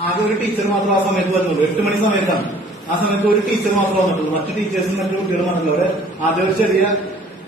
ആദ്യം ഒരു ടീച്ചർ മാത്രം ആ സമയത്ത് വരുന്നുള്ളൂ. എട്ട് മണി സമയത്താണ്. ആ സമയത്ത് ഒരു ടീച്ചർ മാത്രം വന്നിട്ടുള്ളൂ. മറ്റു ടീച്ചേഴ്സും മറ്റു കുട്ടികളും വന്നിട്ടില്ല. അവിടെ ആദ്യം ഒരു ചെറിയ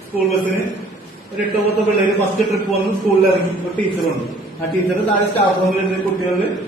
സ്കൂൾ ബസ്സിന് ഒരു എട്ടോ പത്തോ പിള്ളേര് ഫസ്റ്റ് ട്രിപ്പ് വന്ന് സ്കൂളിൽ ഇറങ്ങി. ഒരു ടീച്ചറുണ്ട് ആ ടീച്ചർ താഴെ സ്റ്റാഫ് റൂമിൽ കുട്ടികളിൽ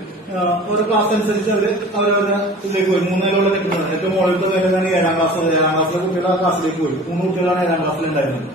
ഓരോ ക്ലാസ് അനുസരിച്ച് അവർ അവരവരുടെ ഇതിലേക്ക് പോയി. മൂന്നിലുള്ള നിൽക്കുന്നത്. ഏറ്റവും മുകളിലത്തെ നിലയിലാണ് ഏഴാം ക്ലാസ് ഏഴാം ക്ലാസ് കുട്ടികൾ ആ ക്ലാസ്സിലേക്ക് പോയി. മൂന്ന് കുട്ടികളാണ് ഏഴാം ക്ലാസ്സിൽ ഉണ്ടായിരുന്നത്.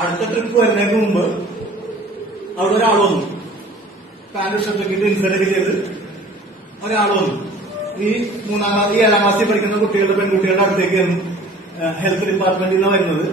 അടുത്ത ട്രിപ്പ് വരുന്നതിന് മുമ്പ് അവിടെ ഒരാൾ വന്നു. പാന്റ് കിട്ടി ഇൻസൈഡൊക്കെ ചെയ്ത് ഒരാൾ വന്നു. ഈ മൂന്നാം ക്ലാസ് ഈ ഏഴാം ക്ലാസ്സിൽ പഠിക്കുന്ന കുട്ടികളുടെ പെൺകുട്ടികളുടെ അടുത്തേക്ക് ഹെൽത്ത് ഡിപ്പാർട്ട്മെന്റിൽ നിന്ന് വരുന്നത്.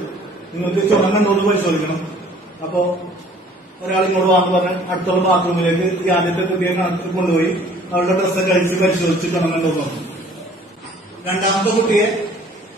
നിങ്ങൾക്ക് ചുമ കണ്ടോന്ന് പരിശോധിക്കണം. അപ്പോ ഒരാൾ ഇങ്ങോട്ട് വാന്ന് പറഞ്ഞ അടുത്തുള്ള ബാത്റൂമിലേക്ക് ഈ ആദ്യത്തെ കുട്ടിയെ കൊണ്ടുപോയി. അവരുടെ ഡ്രസ്സൊക്കെ കഴിച്ച് പരിശോധിച്ച് ചുമ എന്ന് പറഞ്ഞു. രണ്ടാമത്തെ കുട്ടിയെ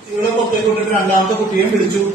ഇവിടെ പുറത്തേക്ക് കൊണ്ടിട്ട് രണ്ടാമത്തെ കുട്ടിയെയും വിളിച്ചു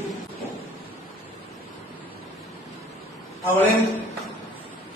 അവളെ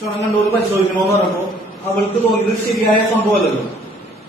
ചുണം കണ്ടോന്ന് പരിശോധിക്കണമെന്ന് പറയുമ്പോൾ അവൾക്ക് തോന്നിയത് ശരിയായ സംഭവമല്ലല്ലോ.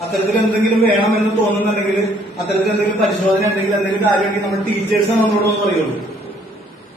അത്തരത്തിൽ എന്തെങ്കിലും വേണമെന്ന് തോന്നുന്നുണ്ടെങ്കിൽ അത്തരത്തിൽ എന്തെങ്കിലും പരിശോധന ഉണ്ടെങ്കിൽ എന്തെങ്കിലും കാര്യമെങ്കിൽ നമ്മൾ ടീച്ചേഴ്സ് നമ്മളോട് ഒന്ന് പറയുള്ളൂ.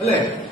അല്ലേ?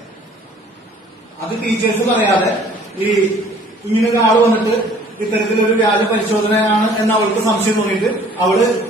അത് ടീച്ചേഴ്സ് പറയാതെ ഈ കുഞ്ഞിന് ഒരാൾ വന്നിട്ട് ഇത്തരത്തിലൊരു വ്യാജ പരിശോധനയാണ് എന്ന് അവൾക്ക് സംശയം തോന്നിയിട്ട് അവൾ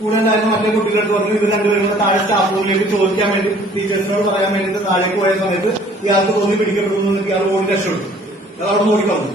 കൂടെ ഉണ്ടായിരുന്ന മറ്റേ കുട്ടികളുടെ പറഞ്ഞു ഇത് രണ്ടുപേരുടെ താഴെ സ്റ്റാഫ് റൂമിലേക്ക് ചോദിക്കാൻ വേണ്ടി ടീച്ചേഴ്സിനോട് പറയാൻ വേണ്ടിയിട്ട് താഴേക്ക് പോയ സമയത്ത് ഇയാൾക്ക് തോന്നി പിടിക്കപ്പെടുന്നു ഇയാൾ ഓടി രക്ഷപ്പെട്ടു. ഇയാൾ അവിടെ നിന്ന് ഓടിക്കളഞ്ഞു.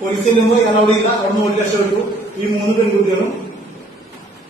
പോലീസിൽ നിന്ന് ഇയാൾ അവിടെ ഇല്ല. അവിടെ നിന്ന് ഓടി രക്ഷപ്പെട്ടു ഈ മൂന്ന് പെൺകുട്ടികളും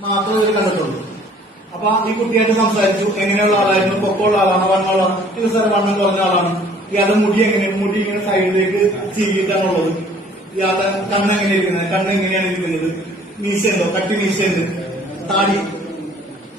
മാത്രമേ ഇവർ കണ്ടിട്ടുള്ളൂ. അപ്പൊ ഈ കുട്ടിയായിട്ട് സംസാരിച്ചു. എങ്ങനെയുള്ള ആളായിരുന്നു? പൊക്കമുള്ള ആളാണ്? വണ്ണമുള്ളതാണ് ഇത് സാർ വണ്ണം കുറഞ്ഞ ആളാണ്. ഇയാളുടെ മുടി എങ്ങനെ? മുടി ഇങ്ങനെ സൈഡിലേക്ക് ചീകിട്ടാണുള്ളത് ഇയാളുടെ കണ്ണ് എങ്ങനെ ഇരിക്കുന്നത്? കണ്ണ് എങ്ങനെയാണ് ഇരിക്കുന്നത്? മീശയുണ്ടോ? കട്ടി മീശയുണ്ട്. താടി.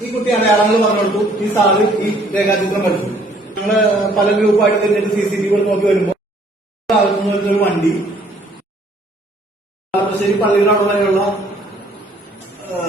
ഈ കുട്ടി അടയാളങ്ങൾ പറഞ്ഞു കൊടുത്തു. ഈ സാറ് ഈ രേഖാചിത്രം പഠിച്ചു. ഞങ്ങൾ പല ഗ്രൂപ്പായിട്ട് സി സി ടി വി നോക്കി വരുമ്പോ ഭാഗത്തുനിന്ന് ഒരു വണ്ടി. ശരി പള്ളിയുടെ വരെയുള്ള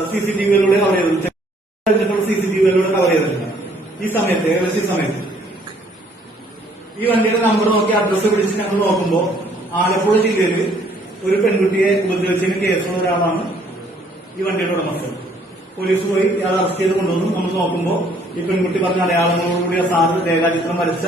സി സി ടി വിയിലൂടെ കവർ ചെയ്തിട്ടുണ്ട്. സി സി ടി വിയിലൂടെ കവർ ചെയ്തിട്ടുണ്ട്. ഈ സമയത്ത് ഏകദേശം ഈ സമയത്ത്. ഈ വണ്ടിയുടെ നമ്പർ നോക്കി അഡ്രസ്സ് പിടിച്ച് ഞങ്ങൾ നോക്കുമ്പോൾ ആലപ്പുഴ ജില്ലയിൽ ഒരു പെൺകുട്ടിയെ ഉപദ്രവിച്ചതിന് കേസുള്ള ഒരാളാണ് ഈ വണ്ടിയുടെ ഉടമസ്ഥൻ. പോലീസ് പോയി ഇയാൾ അറസ്റ്റ് ചെയ്ത് കൊണ്ടുവന്നു. നമ്മൾ നോക്കുമ്പോൾ ഈ പെൺകുട്ടി പറഞ്ഞ അടയാളങ്ങളോടുകൂടി ആ സാറ് രേഖാചിത്രം വരച്ച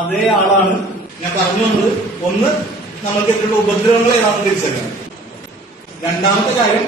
അതേ ആളാണ് ഞാൻ പറഞ്ഞു വന്നത് ഒന്ന് നമ്മൾക്ക് എത്ര ഉപദ്രവങ്ങൾ ഏതാണെന്ന് തിരിച്ചറിയണം രണ്ടാമത്തെ കാര്യം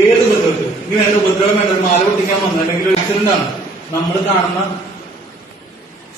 ഏത് ഉപദ്രവത്തിൽ ഇനി വേണ്ട ഉപദ്രവം വേണ്ട ഒരു മാല പൊട്ടിക്കാൻ വന്ന? അല്ലെങ്കിൽ ഒരു ആക്സിഡന്റ് ആണ്. നമ്മൾ കാണുന്ന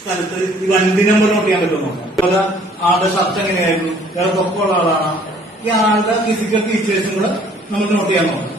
സ്ഥലത്ത് ഈ വണ്ടി നമ്പർ നോട്ട് ചെയ്യാൻ പറ്റുമോ ആളുടെ ഷർട്ട് എങ്ങനെയായിരുന്നു? വേറെ തൊപ്പമുള്ള ആളാണ്? ഈ ആളുടെ ഫിസിക്കൽ ഫീച്ചേഴ്സും കൂടെ നമുക്ക് നോട്ട് ചെയ്യാൻ നോക്കാം.